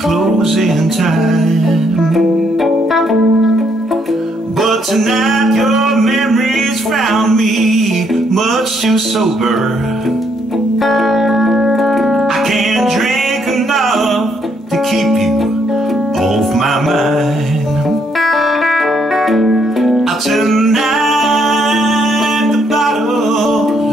closing time. But tonight your memories found me much too sober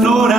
flora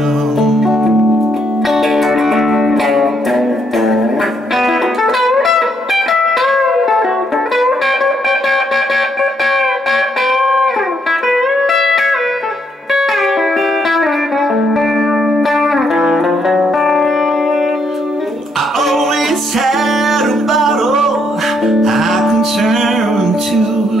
Turn to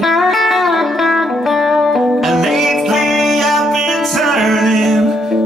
And lately I've been turning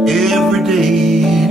every day.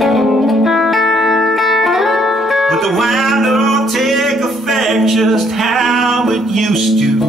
But the wine don't take effect just how it used to.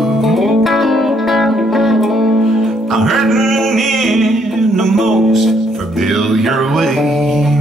I'm hurting in the most familiar way.